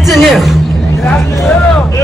afternoon.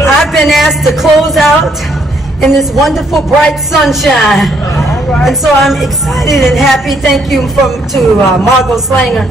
I've been asked to close out in this wonderful bright sunshine. And so I'm excited and happy. Thank you from to uh, Margot Slanger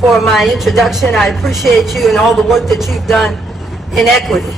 for my introduction. I appreciate you and all the work that you've done in equity.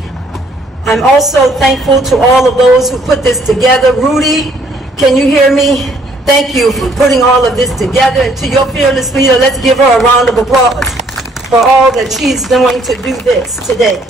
I'm also thankful to all of those who put this together. Rudy, can you hear me? Thank you for putting all of this together. And to your fearless leader, let's give her a round of applause for all that she's doing to do this today.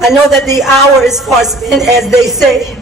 I know that the hour is far spent, as they say,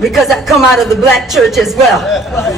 because I come out of the black church as well,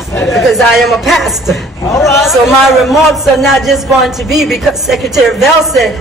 because I am a pastor. So my remarks are not just going to be because Secretary Vilsack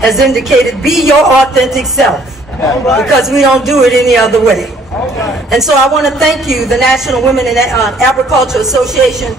has indicated, be your authentic self, because we don't do it any other way. And so I want to thank you, the National Women in uh, Agriculture Association,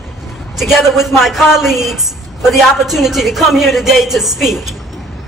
together with my colleagues, for the opportunity to come here today to speak.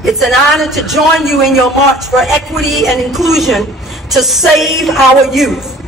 It's an honor to join you in your march for equity and inclusion to save our youth.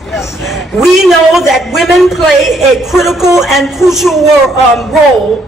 We know that women play a critical and crucial um, role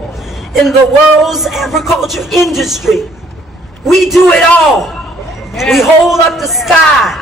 in the world's agriculture industry. We do it all. We hold up the sky.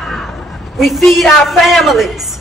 We feed our families.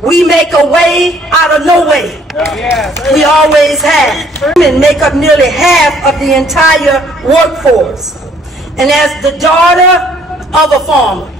We make a way out of no way. We always have. Women make up nearly half of the entire workforce. And as the daughter of a farmer,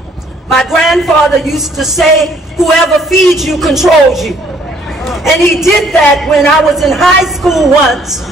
my grandfather used to say, whoever feeds you controls you. And he did that when I was in high school once.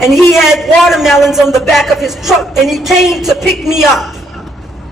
And he had watermelons on the back of his truck and he came to pick me up.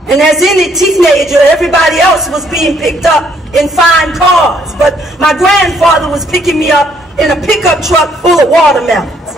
And as any teenager, everybody else was being picked up in fine cars. But my grandfather was picking me up in a pickup truck full of watermelons.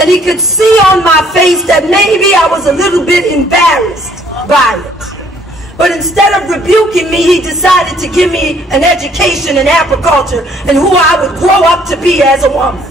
And he could see on my face that maybe I was a little bit embarrassed by it. But instead of rebuking me, he decided to give me an education in agriculture and who I would grow up to be as a woman.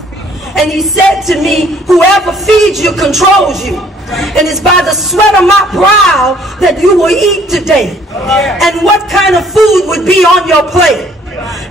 And he said to me, whoever feeds you controls you. And it's by the sweat of my brow that you will eat today. And what kind of food would be on your plate.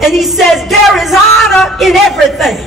And he says, there is honor in everything.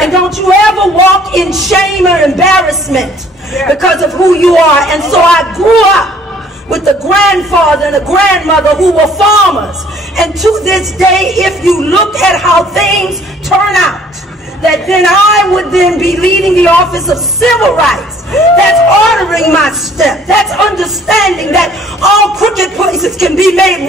And don't you ever walk in shame or embarrassment because of who you are. And so I grew up with a grandfather and a grandmother who were farmers. And to this day, if you look at how things turn out, that then I would then be leading the office of civil rights. That's ordering my step. That's understanding that all crooked places can be made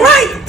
right.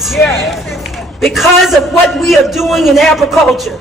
Because of what we are doing in agriculture.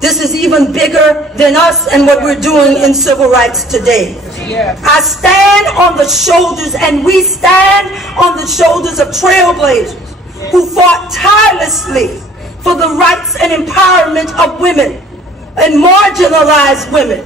This is even bigger than us and what we're doing in civil rights today. I stand on the shoulders and we stand on the shoulders of trailblazers who fought tirelessly for the rights and empowerment of women and marginalized women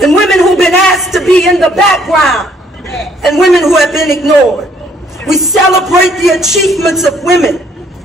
and women who've been asked to be in the background and women who have been ignored. We celebrate the achievements of women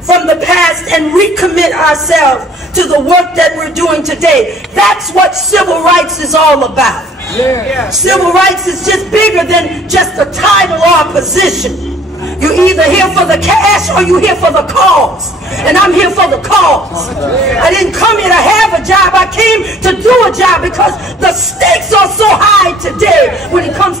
from the past and recommit ourselves to the work that we're doing today. That's what civil rights is all about. Yeah. Civil rights is just bigger than just a title or a position. You're either here for the cash or you're here for the cause. And I'm here for the cause. I didn't come here to have a job. I came to do a job because the stakes are so high today when it comes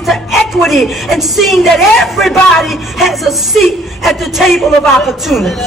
to equity and seeing that everybody has a seat at the table of opportunity.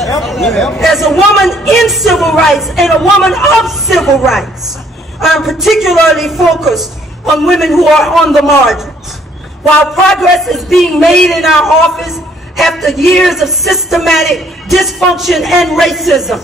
As a woman in civil rights and a woman of civil rights, I'm particularly focused on women who are on the margins. While progress is being made in our office, after years of systematic dysfunction and racism.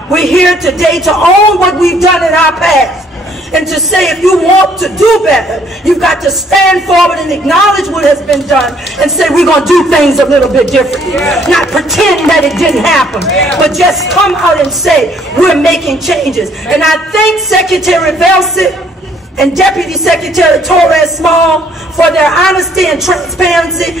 We're here today to own what we've done in our past and to say if you want to do better, you've got to stand forward and acknowledge what has been done and say we're going to do things a little bit differently. Yeah. Not pretend that it didn't happen, yeah. but just come out and say we're making changes. And I thank Secretary Vilsack and Deputy Secretary Torres Small for their honesty and transparency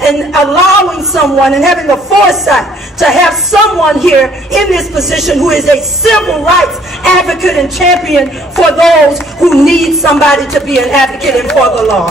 and allowing someone and having the foresight to have someone here in this position who is a civil rights advocate and champion for those who need somebody to be an advocate and for the law.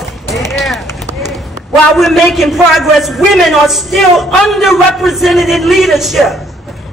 While we're making progress, women are still underrepresented in leadership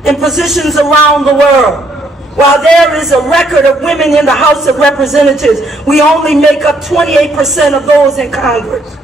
in positions around the world. While there is a record of women in the House of Representatives, we only make up 28% of those in Congress.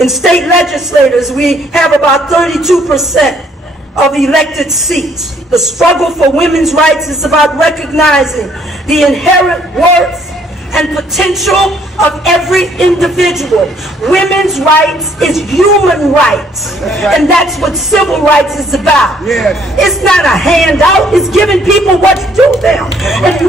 In state legislators, we have about 32% of elected seats. The struggle for women's rights is about recognizing the inherent worth and potential of every individual. Women's rights is human rights. And that's what civil rights is about. Yes. It's not a handout. It's giving people what's due them. And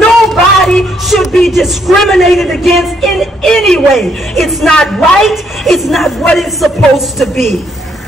nobody should be discriminated against in any way. It's not right. It's not what it's supposed to be.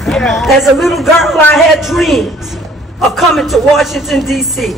As a little girl, I had dreams of coming to Washington, D.C.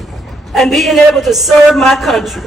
and being able to serve my country.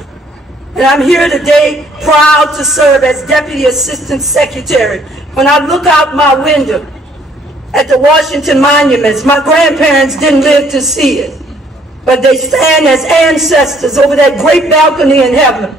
And I'm here today proud to serve as Deputy Assistant Secretary. When I look out my window at the Washington monuments, my grandparents didn't live to see it. But they stand as ancestors over that great balcony in heaven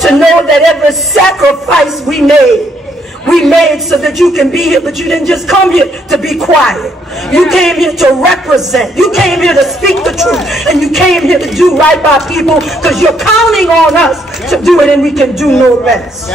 to know that every sacrifice we made we made so that you can be here, but you didn't just come here to be quiet. You came here to represent. You came here to speak the truth. Came here to do right by people because you're counting on us to do it and we can do no less.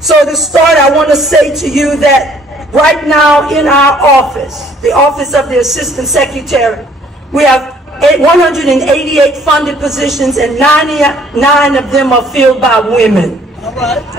So to start, I want to say to you that right now in our office, the office of the Assistant Secretary, we have 188 funded positions and 99 of them are filled by women.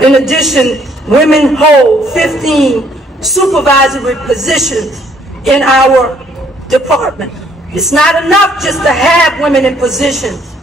In addition, women hold 15 supervisory positions in our department. It's not enough just to have women in positions.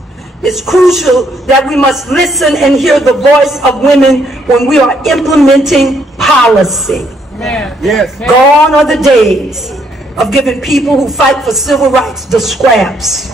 It's crucial that we must listen and hear the voice of women when we are implementing policy. Yes. Gone are the days of giving people who fight for civil rights the scraps.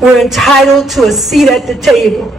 We're entitled to a seat at the table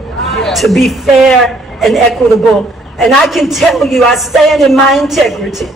to be fair and equitable. And I can tell you, I stand in my integrity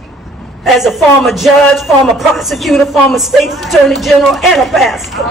as a former judge, former prosecutor, former state attorney general, and a pastor.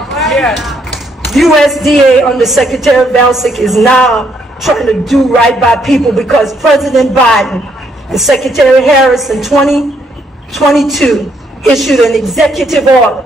USDA under Secretary Vilsack is now trying to do right by people because President Biden and Secretary Harris in 2022 issued an executive order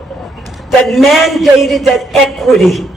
that mandated that equity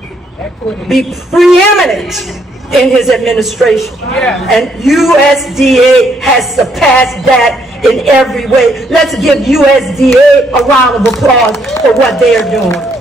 be preeminent in his administration. And USDA has surpassed that in every way. Let's give USDA a round of applause for what they're doing.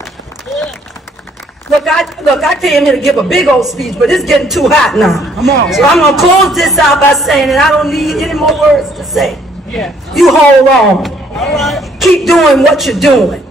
Look, I look, I came here to give a big old speech, but it's getting too hot now. Come on. So I'm gonna close this out by saying, and I don't need any more words to say. Yeah. You hold on. All right. Keep doing what you're doing.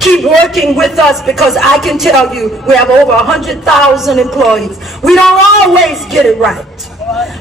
Keep working with us because I can tell you we have over 100,000 employees. We don't always get it right.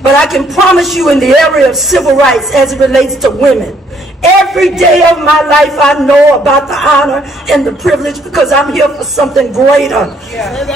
But I can promise you in the area of civil rights as it relates to women, every day of my life I know about the honor and the privilege because I'm here for something greater.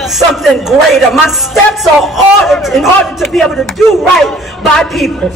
Something greater. My steps are ordered in order to be able to do right by people.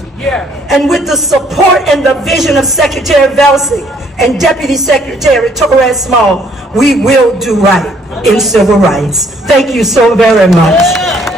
And with the support and the vision of Secretary Vilsack and Deputy Secretary Torres Small, we will do right in civil rights. Thank you so very much.